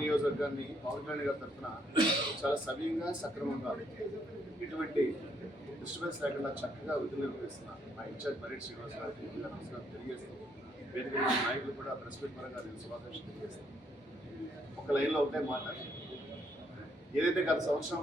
నియోజకవర్గాన్ని పవన్ కళ్యాణ్ గారి తరఫున చాలా సవ్యంగా సక్రమంగా ఇటువంటి డిస్టర్బెన్స్ లేకుండా చక్కగా విధులు నిర్వహిస్తున్న మా ఇన్ఛార్జ్ మరేట్ శ్రీనివాస్ గారికి ఇలా నమస్కారం తెలియజేస్తూ వేదిక నాయకులు కూడా ప్రెస్ మీట్ పరంగా నేను శుభాకాంక్షలు తెలియజేస్తాను ఒక లైన్లో ఒకటే మాట. ఏదైతే గత సంవత్సరం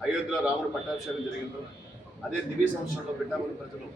అయోధ్యలో రాముడు పట్టాభిషేకం జరిగిందో అదే దివ్య సంవత్సరంలో పెట్టామని ప్రజలు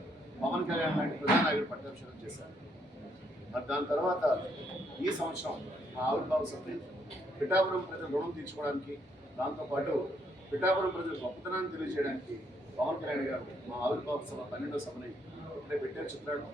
పవన్ కళ్యాణ్ లాంటి ప్రధానాయకుడు పట్టాభిషేకం చేశారు. మరి దాని తర్వాత ఈ సంవత్సరం మా ఆవిర్భావ సభ్యులు పిఠాపురం ప్రజలు రుణం తీర్చుకోవడానికి దాంతోపాటు పిఠాపురం ప్రజల గొప్పతనాన్ని తెలియజేయడానికి పవన్ కళ్యాణ్ గారు మా ఆవిర్భావ సభ పన్నెండో సభని ఇప్పుడే పెట్టారు చెప్పాడు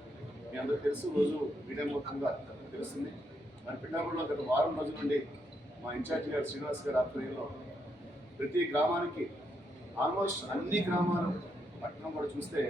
మీ అందరూ తెలుసు రోజు మీడియా ముఖంగా తెలుస్తుంది. మరి పిఠాపురంలో గత వారం రోజుల నుండి మా ఇన్ఛార్జి గారు శ్రీనివాస్ గారి ఆధ్వర్యంలో ప్రతి గ్రామానికి ఆల్మోస్ట్ అన్ని గ్రామాలు పట్టణం కూడా చూస్తే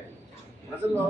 ప్రజల్లో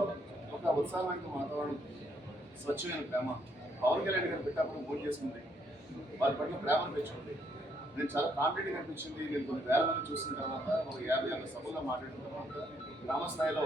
ఒక ఉత్సాహమైన వాతావరణం స్వచ్ఛమైన ప్రేమ. పవన్ కళ్యాణ్ గారు పిఠాపురం ఓట్ చేసుకుంది వారి పట్ల ప్రేమను పెంచుకుంది నేను చాలా కాన్ఫిడెంట్ అనిపించింది. నేను కొన్ని వేల మంది చూసిన తర్వాత ఒక యాభై యాభై సభల్లో మాట్లాడిన తర్వాత గ్రామ స్థాయిలో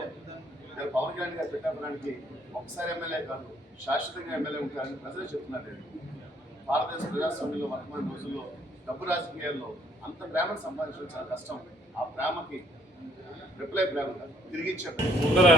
నేను పవన్ కళ్యాణ్ గారు పిఠాపురానికి ఒకసారి ఎమ్మెల్యే కాదు శాశ్వతంగా ఎమ్మెల్యే ఉంటారని ప్రజలు చెప్తున్నారు. నేను భారతదేశ ప్రజాస్వామ్యంలో వర్తమాన రోజుల్లో డబ్బు రాజకీయాల్లో అంత ప్రేమను సంపాదించడం చాలా కష్టం. ఆ ప్రేమకి రిప్లై ప్రేమ కాదు తిరిగి ఇచ్చే ప్రేమ ముందర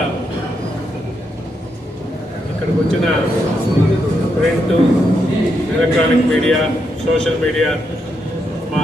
ఇక్కడికి వచ్చిన print electronic media social media మా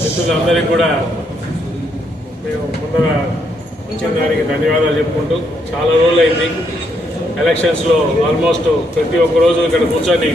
మిత్రులందరికీ కూడా మేము ముందర వచ్చిన దానికి ధన్యవాదాలు చెప్పుకుంటూ చాలా రోజులు అయింది ఎలక్షన్స్లో ఆల్మోస్ట్ ప్రతి ఒక్క రోజు ఇక్కడ కూర్చొని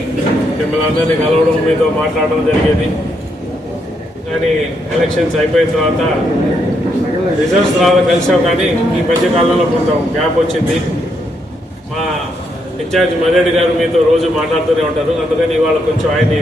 మిమ్మల్ని అందరినీ కలవడం మీతో మాట్లాడడం జరిగేది. కానీ ఎలక్షన్స్ అయిపోయిన తర్వాత రిజల్ట్స్ తర్వాత కలిసాం కానీ ఈ మధ్య కాలంలో కొంత గ్యాప్ వచ్చింది. మా ఇన్ఛార్జ్ మర్రెడ్డి గారు మీతో రోజు మాట్లాడుతూనే ఉంటారు. అందుకని ఇవాళ కొంచెం ఆయన్ని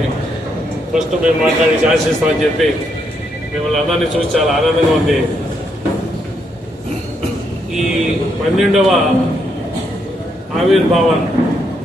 ఫస్ట్ మేము మాట్లాడి శాసిస్తామని చెప్పి మిమ్మల్ని అందరినీ చూసి చాలా ఆనందంగా ఉంది. ఈ పన్నెండవ ఆవిర్భావ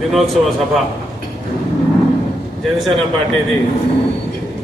దినోత్సవ సభ జనసేన పార్టీది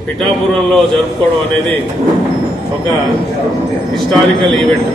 పిఠాపురంలో జరుపుకోవడం అనేది ఒక హిస్టారికల్ ఈవెంట్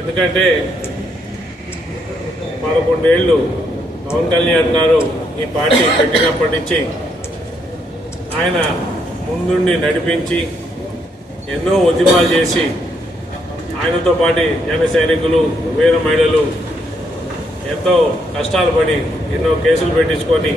ఎందుకంటే పదకొండేళ్ళు పవన్ కళ్యాణ్ గారు ఈ పార్టీ పెట్టినప్పటి నుంచి ఆయన ముందుండి నడిపించి ఎన్నో ఉద్యమాలు చేసి ఆయనతో పాటు జన సైనికులు వీర మహిళలు ఎంతో కష్టాలు పడి ఎన్నో కేసులు పెట్టించుకొని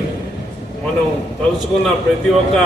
మనం తలుచుకున్న ప్రతి ఒక్క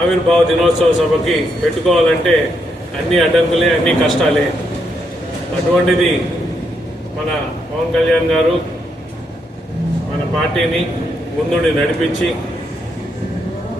ఆవిర్భావ దినోత్సవ సభకి పెట్టుకోవాలంటే అన్ని అడ్డంకులే అన్ని కష్టాలే. అటువంటిది మన పవన్ కళ్యాణ్ గారు మన పార్టీని ముందుండి నడిపించి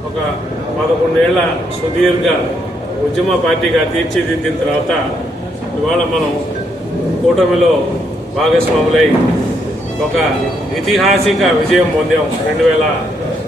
ఒక పదకొండేళ్ళ సుదీర్ఘ ఉద్యమ పార్టీగా తీర్చిదిద్దిన తర్వాత ఇవాళ మనం కూటమిలో భాగస్వాములై ఒక ఐతిహాసిక విజయం పొందాం రెండు వేల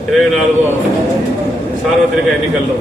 ఇరవై నాలుగో సార్వత్రిక ఎన్నికల్లో.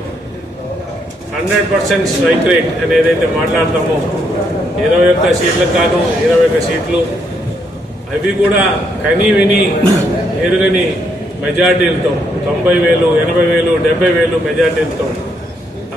హండ్రెడ్ పర్సెంట్ స్ట్రైక్ రేట్ అని మాట్లాడతామో ఇరవై ఒక్క సీట్లకు కాను ఇరవై ఒక్క సీట్లు. అవి కూడా కని విని ఎరుగని మెజార్టీలతో తొంభై వేలు ఎనభై వేలు డెబ్బై వేలు మెజార్టీలతో.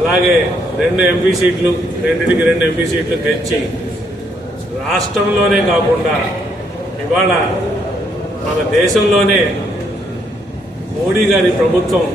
అలాగే రెండు ఎంపీ సీట్లు రెండింటికి రెండు ఎంపీ సీట్లు తెచ్చి రాష్ట్రంలోనే కాకుండా ఇవాళ మన దేశంలోనే మోడీ గారి ప్రభుత్వం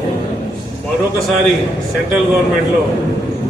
మరొకసారి సెంట్రల్ గవర్నమెంట్లో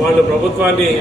వాళ్ళు ప్రభుత్వాన్ని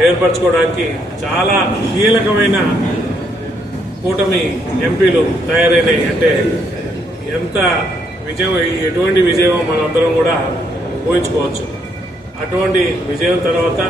ఏర్పరచుకోవడానికి చాలా కీలకమైన కూటమి ఎంపీలు తయారైనాయి. అంటే ఎంత విజయం ఎటువంటి విజయం మనందరం కూడా ఊహించుకోవచ్చు. అటువంటి విజయం తర్వాత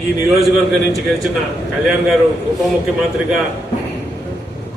ఈ నియోజకవర్గం నుంచి గెలిచిన కళ్యాణ్ గారు ఉప ముఖ్యమంత్రిగా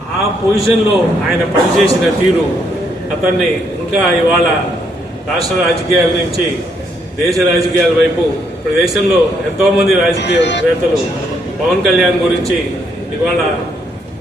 ఆ పొజిషన్లో ఆయన పనిచేసిన తీరు అతన్ని ఇంకా ఇవాళ రాష్ట్ర రాజకీయాల నుంచి దేశ రాజకీయాల వైపు ఇప్పుడు దేశంలో ఎంతోమంది రాజకీయవేత్తలు పవన్ కళ్యాణ్ గురించి ఇవాళ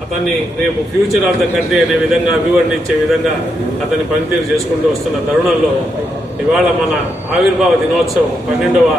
అతన్ని రేపు ఫ్యూచర్ ఆఫ్ ద కంట్రీ అనే విధంగా అభివర్ణించే విధంగా అతని పనితీరు చేసుకుంటూ వస్తున్న తరుణంలో ఇవాళ మన ఆవిర్భావ దినోత్సవం పన్నెండవ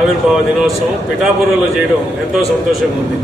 ఆవిర్భావ దినోత్సవం పిఠాపురంలో చేయడం ఎంతో సంతోషంగా ఉంది.